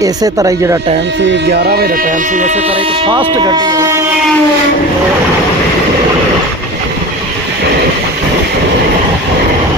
ਇਸੇ ਤਰ੍ਹਾਂ ਹੀ ਜਿਹੜਾ ਟਾਈਮ ਸੀ 11 ਵਜੇ ਦਾ ਟਾਈਮ ਸੀ ਇਸੇ ਤਰ੍ਹਾਂ ਇੱਕ ਫਾਸਟ ਗੱਡੀ ਆਈ।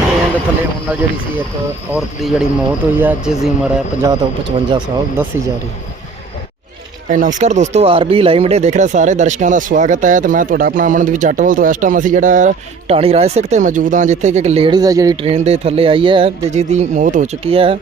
ਟ੍ਰੇਨ ਦੇ ਥੱਲੇ ਹੋਣ ਨਾਲ ਜਿਹੜੀ ਸੀ ਇੱਕ ਔਰਤ ਦੀ ਜਿਹੜੀ ਮੌਤ ਹੋਈ ਹੈ ਜਿਸ ਦੀ ਉਮਰ ਹੈ 50 ਤੋਂ 55 ਸਾਲ ਦੱਸੀ ਜਾ ਰਹੀ ਹੈ ਨਮਸਕਾਰ ਦੋਸਤੋ ਆਰਬੀ ਲਾਈਵ ਮੀਡੀਆ ਦੇਖ ਰਹੇ ਸਾਰੇ ਦਰਸ਼ਕਾਂ ਦਾ ਸਵਾਗਤ ਹੈ ਤੇ ਮੈਂ ਤੁਹਾਡਾ ਆਪਣਾ ਅਮਨਦੀਪ ਜੱਟਵਲ ਤੋਂ ਇਸ ਟਾਈਮ ਅਸੀਂ ਜਿਹੜਾ ਢਾਣੀ ਰਾਜ ਸਿੱਖ ਤੇ ਮੌਜੂਦ ਹਾਂ ਜਿੱਥੇ ਕਿ ਇੱਕ ਲੇਡੀਜ਼ ਹੈ ਜਿਹੜੀ ਟ੍ਰੇਨ ਦੇ ਥੱਲੇ ਆਈ ਹੈ ਤੇ ਜਿਹਦੀ ਮੌਤ ਹੋ ਚੁੱਕੀ ਹੈ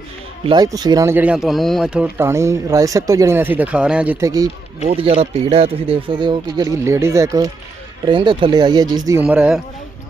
ਲਾਈਵ ਤਸਵੀਰਾਂ ਨੇ ਜਿਹੜੀਆਂ ਤੁਹਾਨੂੰ ਇੱਥੋਂ ਢਾਣੀ ਰਾਜ ਸਿੱਖ ਤੋਂ ਜਿਹੜੀਆਂ ਅਸੀਂ ਦਿਖਾ ਰਹੇ ਹਾਂ ਜਿੱਥੇ ਕਿ ਬਹੁਤ ਜ਼ਿਆਦਾ ਭੀੜ ਹੈ। ਤੁਸੀਂ ਦੇਖ ਸਕਦੇ ਹੋ ਕਿ ਜਿਹੜੀ ਲੇਡੀਜ਼ ਹੈ ਇੱਕ ਟ੍ਰੇਨ ਦੇ ਥੱਲੇ ਆਈ ਹੈ ਜਿਸ ਦੀ ਉਮਰ ਹੈ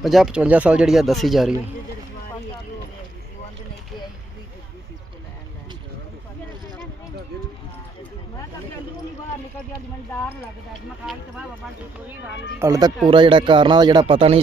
50 55 ਸਾਲ ਜਿਹੜੀ ਹੈ ਦੱਸੀ ਜਾ ਰਹੀ ਹੈ। ਹਾਲੇ ਤੱਕ ਪੂਰਾ ਜਿਹੜਾ ਕਾਰਨਾਂ ਦਾ ਜਿਹੜਾ ਪਤਾ ਨਹੀਂ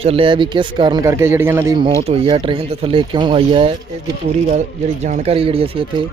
ਚੱਲਿਆ ਵੀ ਕਿਸ ਕਾਰਨ ਕਰਕੇ ਜਿਹੜੀ ਇਹਨਾਂ ਦੀ ਮੌਤ ਹੋਈ ਹੈ ਟ੍ਰੇਨ ਦੇ ਥੱਲੇ ਕਿਉਂ ਆਈ ਹੈ ਇਸ ਦੀ ਪੂਰੀ ਗੱਲ, ਜਿਹੜੀ ਜਾਣਕਾਰੀ ਜਿਹੜੀ ਅਸੀਂ ਇੱਥੇ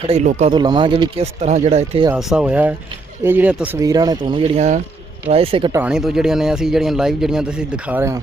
ਖੜੇ ਲੋਕਾਂ ਤੋਂ ਲਵਾਂਗੇ ਵੀ ਕਿਸ ਤਰ੍ਹਾਂ ਜਿਹੜਾ ਇੱਥੇ ਹਾਦਸਾ ਹੋਇਆ। ਹੈ ਇਹ ਜਿਹੜੀਆਂ ਤਸਵੀਰਾਂ ਨੇ ਤੁਹਾਨੂੰ ਜਿਹੜੀਆਂ ਰਾਏ ਸਿੱਖ ਢਾਣੀ ਤੋਂ ਜਿਹੜੀਆਂ ਨੇ ਅਸੀਂ ਜਿਹੜੀਆਂ ਲਾਈਵ ਜਿਹੜੀਆਂ ਤੁਸੀਂ ਦਿਖਾ ਰਹੇ ਹਾਂ।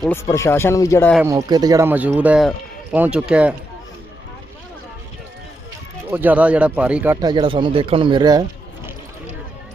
ਪੁਲਿਸ ਪ੍ਰਸ਼ਾਸਨ ਵੀ ਜਿਹੜਾ ਹੈ ਮੌਕੇ ਤੇ ਜਿਹੜਾ ਮੌਜੂਦ ਹੈ, ਪਹੁੰਚ ਚੁੱਕਿਆ ਹੈ। ਉਹ ਜ਼ਿਆਦਾ ਜਿਹੜਾ ਭਾਰੀ ਇਕੱਠ ਹੈ ਜਿਹੜਾ ਸਾਨੂੰ ਦੇਖਣ ਨੂੰ ਮਿਲ ਰਿਹਾ ਹੈ।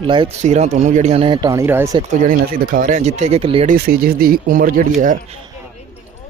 ਲਾਈਵ ਤਸਵੀਰਾਂ ਤੁਹਾਨੂੰ ਜਿਹੜੀਆਂ ਨੇ ਟਾਣੀ ਰਾਏ ਸਿੱਖ ਤੋਂ ਜਿਹੜੀਆਂ ਨੇ ਅਸੀਂ ਦਿਖਾ ਰਹੇ ਹਾਂ, ਜਿੱਥੇ ਕਿ ਇੱਕ ਲੇਡੀ ਸੀ ਜਿਸ ਦੀ ਉਮਰ ਜਿਹੜੀ ਹੈ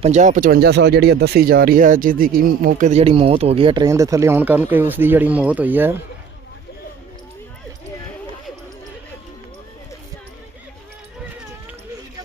50 55 ਸਾਲ ਜਿਹੜੀ ਹੈ ਦੱਸੀ ਜਾ ਰਹੀ ਹੈ, ਜਿਸ ਦੀ ਕਿ ਮੌਕੇ ਤੇ ਜਿਹੜੀ ਮੌਤ ਹੋ ਗਈ ਹੈ, ਟ੍ਰੇਨ ਦੇ ਥੱਲੇ ਆਉਣ ਕਾਰਨ ਕਿ ਉਸ ਦੀ ਜਿਹੜੀ ਮੌਤ ਹੋਈ ਹੈ।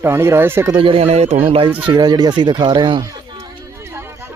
ਟਾਣੀ ਰਾਏ ਸਿੱਖ ਤੋਂ ਜਿਹੜੀਆਂ ਨੇ ਤੁਹਾਨੂੰ ਲਾਈਵ ਤਸਵੀਰਾਂ ਜਿਹੜੀਆਂ ਅਸੀਂ ਦਿਖਾ ਰਹੇ ਹਾਂ।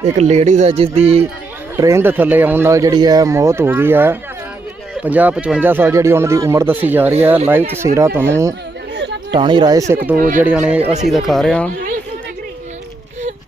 ਇੱਕ ਲੇਡੀਜ਼ ਹੈ ਜਿਸ ਦੀ ਟ੍ਰੇਨ ਦੇ ਥੱਲੇ ਆਉਣ ਨਾਲ ਜਿਹੜੀ ਹੈ ਮੌਤ ਹੋ ਗਈ ਹੈ। 50 55 ਸਾਲ ਜਿਹੜੀ ਉਹਨਾਂ ਦੀ ਉਮਰ ਦੱਸੀ ਜਾ ਰਹੀ ਹੈ। ਲਾਈਵ ਤਸਵੀਰਾਂ ਤੁਹਾਨੂੰ ਟਾਣੀ ਰਾਏ ਸਿੱਖ ਤੋਂ ਜਿਹੜੀਆਂ ਨੇ ਅਸੀਂ ਦਿਖਾ ਰਹੇ ਹਾਂ।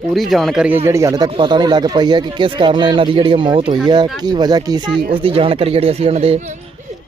ਪੂਰੀ ਜਾਣਕਾਰੀ ਹੈ ਜਿਹੜੀ ਹਾਲੇ ਤੱਕ ਪਤਾ ਨਹੀਂ ਲੱਗ ਪਈ ਹੈ ਕਿ ਕਿਸ ਕਾਰਨ ਇਹਨਾਂ ਦੀ ਜਿਹੜੀ ਮੌਤ ਹੋਈ ਹੈ, ਕੀ ਵਜ੍ਹਾ ਕੀ ਸੀ, ਉਸ ਦੀ ਜਾਣਕਾਰੀ ਜਿਹੜੀ ਅਸੀਂ ਉਹਨਾਂ ਦੇ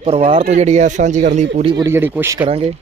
ਪਰਿਵਾਰ ਤੋਂ ਜਿਹੜੀ ਹੈ ਸਾਂਝੀ ਕਰਨ ਦੀ ਪੂਰੀ ਪੂਰੀ ਜਿਹੜੀ ਕੋਸ਼ਿਸ਼ ਕਰਾਂਗੇ।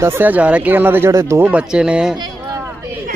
ਦੱਸਿਆ ਜਾ ਰਿਹਾ ਕਿ ਉਹਨਾਂ ਦੇ ਜਿਹੜੇ ਦੋ ਬੱਚੇ ਨੇ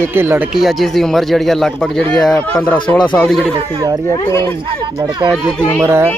ਇੱਕ ਇਹ ਲੜਕੀ ਆ ਜਿਸ ਦੀ ਉਮਰ ਜਿਹੜੀ ਆ ਲਗਭਗ ਜਿਹੜੀ ਹੈ 15 16 ਸਾਲ ਦੀ ਜਿਹੜੀ ਦੱਸੀ ਜਾ ਰਹੀ ਹੈ ਇੱਕ ਲੜਕਾ ਹੈ ਜਿਸ ਦੀ ਉਮਰ ਹੈ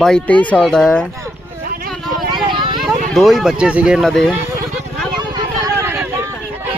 22 23 ਸਾਲ ਦਾ ਹੈ। ਦੋ ਹੀ ਬੱਚੇ ਸੀਗੇ ਇਹਨਾਂ ਦੇ।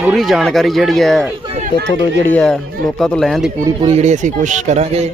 ਪੂਰੀ ਜਾਣਕਾਰੀ ਜਿਹੜੀ ਹੈ ਇੱਥੋਂ ਤੋਂ ਜਿਹੜੀ ਹੈ ਲੋਕਾਂ ਤੋਂ ਲੈਣ ਦੀ ਪੂਰੀ ਪੂਰੀ ਜਿਹੜੀ ਅਸੀਂ ਕੋਸ਼ਿਸ਼ ਕਰਾਂਗੇ।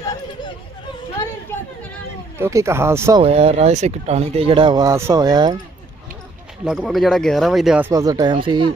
ਕਿਉਂਕਿ ਇੱਕ ਹਾਦਸਾ ਹੋਇਆ ਰਾਏ ਸਿੱਖ ਟਾਣੀ ਤੇ ਜਿਹੜਾ ਹਾਦਸਾ ਹੋਇਆ ਲਗਭਗ ਜਿਹੜਾ 11 ਵਜੇ ਦੇ ਆਸ-ਪਾਸ ਦਾ ਟਾਈਮ ਸੀ।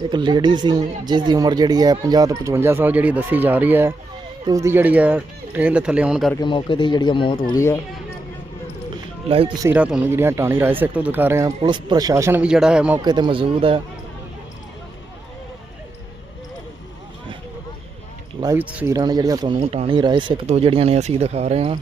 ਇੱਕ ਲੇਡੀ ਸੀ, ਜਿਸ ਦੀ ਉਮਰ ਜਿਹੜੀ ਹੈ 50 ਤੋਂ 55 ਸਾਲ ਜਿਹੜੀ ਦੱਸੀ ਜਾ ਰਹੀ ਹੈ ਤੇ ਉਸ ਦੀ ਜਿਹੜੀ ਹੈ ਟ੍ਰੇਨ ਦੇ ਥੱਲੇ ਆਉਣ ਕਰਕੇ ਮੌਕੇ ਤੇ ਹੀ ਜਿਹੜੀ ਹੈ ਮੌਤ ਹੋ ਗਈ ਹੈ। ਲਾਈਵ ਤਸਵੀਰਾਂ ਤੁਹਾਨੂੰ ਜਿਹੜੀਆਂ ਟਾਣੀ ਰਾਏ ਸਿੱਖ ਤੋਂ ਦਿਖਾ ਰਹੇ ਹਾਂ। ਪੁਲਿਸ ਪ੍ਰਸ਼ਾਸਨ ਵੀ ਜਿਹੜਾ ਹੈ ਮੌਕੇ ਤੇ ਮੌਜੂਦ ਹੈ। ਲਾਈਵ ਤਸਵੀਰਾਂ ਨੇ ਜਿਹੜੀਆਂ ਤੁਹਾਨੂੰ ਟਾਣੀ ਰਾਏ ਸਿੱਖ ਤੋਂ ਜਿਹੜੀਆਂ ਨੇ ਅਸੀਂ ਦਿਖਾ ਰਹੇ ਹਾਂ।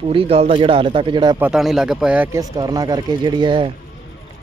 ਪੂਰੀ ਗੱਲ ਦਾ ਜਿਹੜਾ ਹਾਲੇ ਤੱਕ ਜਿਹੜਾ ਪਤਾ ਨਹੀਂ ਲੱਗ ਪਾਇਆ ਕਿਸ ਕਾਰਨਾਂ ਕਰਕੇ ਜਿਹੜੀ ਹੈ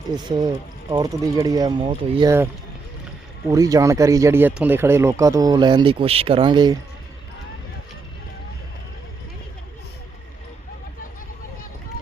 ਇਸ ਔਰਤ ਦੀ ਜਿਹੜੀ ਹੈ ਮੌਤ ਹੋਈ ਹੈ, ਪੂਰੀ ਜਾਣਕਾਰੀ ਜਿਹੜੀ ਇੱਥੋਂ ਦੇ ਖੜੇ ਲੋਕਾਂ ਤੋਂ ਲੈਣ ਦੀ ਕੋਸ਼ਿਸ਼ ਕਰਾਂਗੇ।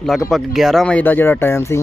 ਲਗਭਗ 11 ਵਜੇ ਦਾ ਜਿਹੜਾ ਟਾਈਮ ਸੀ,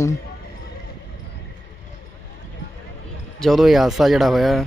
ਜਦੋਂ ਇਹ ਹਾਦਸਾ ਜਿਹੜਾ ਹੋਇਆ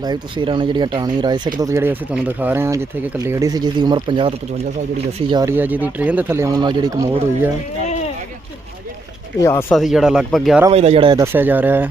ਲਾਈਵ ਤਸਵੀਰਾਂ ਨੇ ਜਿਹੜੀਆਂ ਟਾਣੀ ਰਾਏ ਸਿੱਖ ਤੋਂ ਜਿਹੜੇ ਅਸੀਂ ਤੁਹਾਨੂੰ ਦਿਖਾ ਰਹੇ ਹਾਂ, ਜਿੱਥੇ ਕਿ ਇੱਕ ਲੇਡੀ ਸੀ ਜਿਸ ਦੀ ਉਮਰ 50 ਤੋਂ 55 ਸਾਲ ਜਿਹੜੀ ਦੱਸੀ ਜਾ ਰਹੀ ਹੈ, ਜਿਹਦੀ ਟ੍ਰੇਨ ਦੇ ਥੱਲੇ ਆਉਣ ਨਾਲ ਜਿਹੜੀ ਇੱਕ ਮੌਤ ਹੋਈ ਹੈ। ਇਹ ਹਾਦਸਾ ਸੀ ਜਿਹੜਾ ਲਗਭਗ 11 ਵਜੇ ਦਾ ਜਿਹੜਾ ਹੈ ਦੱਸਿਆ ਜਾ ਰਿਹਾ ਹੈ।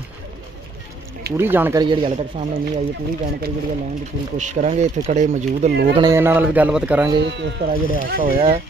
ਪੂਰੀ ਜਾਣਕਾਰੀ ਜਿਹੜੀ ਹਾਲੇ ਤੱਕ ਸਾਹਮਣੇ ਨਹੀਂ ਆਈ ਹੈ। ਪੂਰੀ ਜਾਣਕਾਰੀ ਜਿਹੜੀ ਹੈ ਲੈਣ ਦੀ ਪੂਰੀ ਕੋਸ਼ਿਸ਼ ਕਰਾਂਗੇ। ਇੱਥੇ ਖੜੇ ਮੌਜੂਦ ਲੋਕ ਨੇ, ਇਹਨਾਂ ਨਾਲ ਵੀ ਗੱਲਬਾਤ ਕਰਾਂਗੇ ਕਿ ਇਸ ਤਰ੍ਹਾਂ ਜਿਹੜਾ ਹਾਦਸਾ ਹੋਇਆ ਹੈ।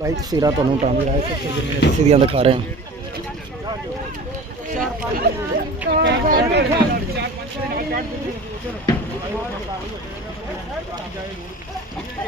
ਲਾਈਵ ਤਸਵੀਰਾਂ ਤੁਹਾਨੂੰ ਟਾਣੀ ਰਾਏ ਦੀਆਂ ਦਿਖਾ ਰਹੇ ਹਾਂ।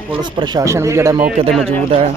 ਪੁਲਿਸ ਪ੍ਰਸ਼ਾਸਨ ਵੀ ਜਿਹੜਾ ਮੌਕੇ ਤੇ ਮੌਜੂਦ ਹੈ।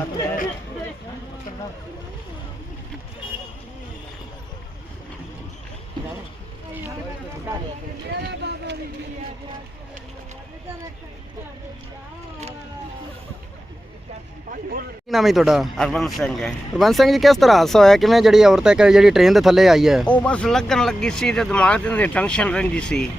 ਕੀ ਨਾਮ ਹੈ ਤੁਹਾਡਾ? ਹਰਬੰਸ ਸਿੰਘ ਹੈ। ਹਰਬੰਸ ਸਿੰਘ ਜੀ ਕਿਸ ਤਰ੍ਹਾਂ ਹਾਦਸਾ ਹੋਇਆ? ਕਿਵੇਂ ਜਿਹੜੀ ਔਰਤ ਇੱਕ ਜਿਹੜੀ ਟ੍ਰੇਨ ਦੇ ਥੱਲੇ ਆਈ ਹੈ? ਉਹ ਬਸ ਲੱਗਣ ਲੱਗੀ ਸੀ ਤੇ ਦਿਮਾਗ ਤੇ ਟੈਨਸ਼ਨ ਰਹਿੰਦੀ ਸੀ।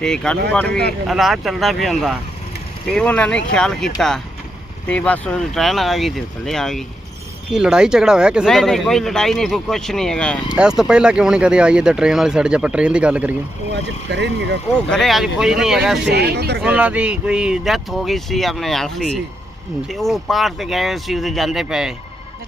ਤੇ ਕਾਡੂ ਕਾਡ ਵੀ ਇਲਾਜ ਚੱਲਦਾ ਪਿਆ ਹੁੰਦਾ। ਤੇ ਉਹਨਾਂ ਨੇ ਖਿਆਲ ਕੀਤਾ ਤੇ ਬਸ ਉਹ ਟ੍ਰੇਨ ਆ ਗਈ ਤੇ ਥੱਲੇ ਆ ਗਈ। ਕੀ ਲੜਾਈ ਝਗੜਾ ਹੋਇਆ ਕਿਸੇ ਨਹੀਂ ਨਹੀਂ ਕੋਈ ਲੜਾਈ ਨਹੀਂ ਕੋਈ ਕੁਛ ਨਹੀਂ ਹੈਗਾ। ਦਾ ਇਸ ਤੋਂ ਪਹਿਲਾਂ ਕਿਉਂ ਨਹੀਂ ਕਦੇ ਆਈ ਇੱਧਰ ਟ੍ਰੇਨ ਵਾਲੀ ਸਾਈਡ ਜੇ ਆਪਾਂ ਟ੍ਰੇਨ ਦੀ ਗੱਲ ਕਰੀਏ? ਉਹ ਘਰੇ ਅੱਜ ਕੋਈ ਨਹੀਂ ਹੈਗਾ ਸੀ। ਉਹਨਾਂ ਦੀ ਕੋਈ ਡੈਥ ਹੋ ਗਈ ਸੀ ਆਪਣੇ ਹਾਸੀ ਹਮ। ਤੇ ਉਹ ਪਾਰ ਤੇ ਗਏ ਸੀ ਉਹਦੇ ਜਾਂਦੇ ਪਏ।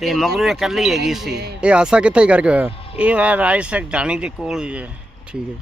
ਤੇ ਮਗਰੋਂ ਇਹ ਇਕੱਲੀ ਹੈਗੀ ਸੀ। ਇਹ ਹਾਦਸਾ ਕਿੱਥੇ ਹੀ ਕਰਕੇ ਹੋਇਆ? ਇਹ ਹੋਇਆ ਰਾਜ ਸਿੰਘ ਢਾਣੀ ਦੇ ਕੋਲ ਹੀ ਹੈ। ਠੀਕ ਹੈ।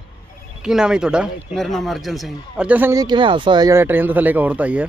ਕੀ ਨਾਮ ਹੈ ਜੀ ਤੁਹਾਡਾ? ਮੇਰਾ ਨਾਮ ਅਰਜਨ ਸਿੰਘ। ਅਰਜਨ ਸਿੰਘ ਜੀ ਕਿਵੇਂ ਹਾਦਸਾ ਹੋਇਆ ਜਿਹੜਾ ਟ੍ਰੇਨ ਦੇ ਥੱਲੇ ਇੱਕ ਔਰਤ ਆਈ ਹੈ?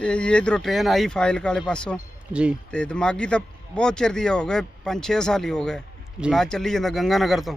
ਇਹ ਇਧਰੋਂ ਟ੍ਰੇਨ ਆਈ ਫਾਈਲ ਕਾਲੇ ਪਾਸੋਂ। ਜੀ। ਤੇ ਦਿਮਾਗੀ ਤਾਂ ਬਹੁਤ ਚਿਰ ਦੀ ਹੋ ਗਏ 5-6 ਸਾਲ ਹੀ ਹੋ ਗਏ। ਜੀ। ਇਲਾਜ ਚੱਲੀ ਜਾਂਦਾ ਗੰਗਾ ਨਗਰ ਤੋਂ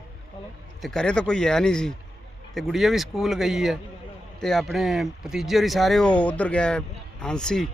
ਤੇ ਘਰੇ ਤਾਂ ਕੋਈ ਹੈ ਨਹੀਂ ਸੀ। ਤੇ ਗੁੜੀਆ ਵੀ ਸਕੂਲ ਗਈ ਹੈ। ਤੇ ਆਪਣੇ ਭਤੀਜੇ ਹੋਰੀ ਸਾਰੇ ਉਹ ਉਧਰ ਗਏ ਹਾਂਸੀ।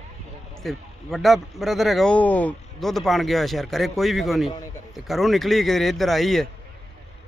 ਵੱਡਾ ਬ੍ਰਦਰ ਹੈਗਾ ਉਹ ਦੁੱਧ ਪਾਣ ਗਿਆ ਹੋਇਆ ਸ਼ਹਿਰ ਘਰੇ ਕੋਈ ਵੀ ਕੋਈ ਨਹੀਂ। ਤੇ ਘਰੋਂ ਨਿਕਲੀ ਕਿ ਇੱਧਰ ਆਈ ਹੈ।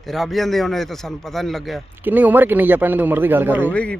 ਤੇ ਰੱਬ ਜਾਂਦੇ ਉਹਨੇ ਤਾਂ ਸਾਨੂੰ ਪਤਾ ਨਹੀਂ ਲੱਗਿਆ। ਕਿੰਨੀ ਉਮਰ ਕਿੰਨੀ ਆਪਾਂ ਇਹਨਾਂ ਦੀ ਉਮਰ ਦੀ ਗੱਲ ਕਰ ਉਮਰ ਰਹੇ। ਹੋਵੇਗੀ।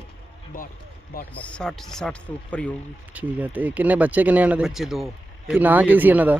60 60 ਤੋਂ ਉੱਪਰ ਹੀ ਹੋਊਗੀ। ਠੀਕ ਹੈ ਤੇ ਕਿੰਨੇ ਬੱਚੇ ਕਿੰਨੇ ਇਹਨਾਂ ਦੇ? ਬੱਚੇ ਦੋ। ਕੀ ਨਾਂ ਕੀ ਸੀ ਇਹਨਾਂ ਦਾ?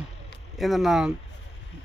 ਇਹਦਾ ਨਾਮ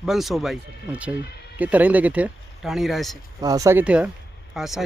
ਬੰਸੋ ਬਾਈ। ਅੱਛਾ ਜੀ। ਕਿੱਥੇ ਰਹਿੰਦੇ ਕਿੱਥੇ? ਟਾਣੀ ਰਾਏ ਸੇ। ਹਾਦਸਾ ਕਿੱਥੇ ਹੋਇਆ ਆਸਾ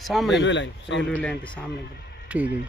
ਸਾਹਮਣੇ। ਰੇਲਵੇ ਲਾਈਨ ਰੇਲਵੇ ਲਾਈਨ ਦੇ ਸਾਹਮਣੇ। ਠੀਕ ਹੈ ਜੀ।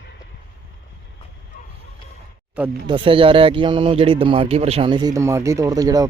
ਤਾਂ ਦੱਸਿਆ ਜਾ ਰਿਹਾ ਕਿ ਉਹਨਾਂ ਨੂੰ ਜਿਹੜੀ ਦਿਮਾਗੀ ਪਰੇਸ਼ਾਨੀ ਸੀ, ਦਿਮਾਗੀ ਤੌਰ ਤੇ ਜਿਹੜਾ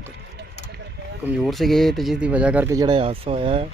ਕਮਜ਼ੋਰ ਸੀਗੇ, ਤੇ ਜਿਸ ਦੀ ਵਜ੍ਹਾ ਕਰਕੇ ਜਿਹੜਾ ਇਹ ਹਾਦਸਾ ਹੋਇਆ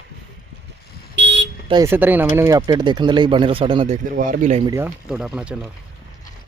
ਤਾਂ ਇਸੇ ਤਰ੍ਹਾਂ ਹੀ ਨਵੇਂ ਨਵੀਂ ਅਪਡੇਟ ਦੇਖਣ ਦੇ ਲਈ ਬਣੇ ਰਹੋ ਸਾਡੇ ਨਾਲ, ਦੇਖਦੇ ਰਹੋ, ਆਰ ਵੀ ਲਾਈਵ ਮੀਡੀਆ, ਤੁਹਾਡਾ ਆਪਣਾ ਚੈਨਲ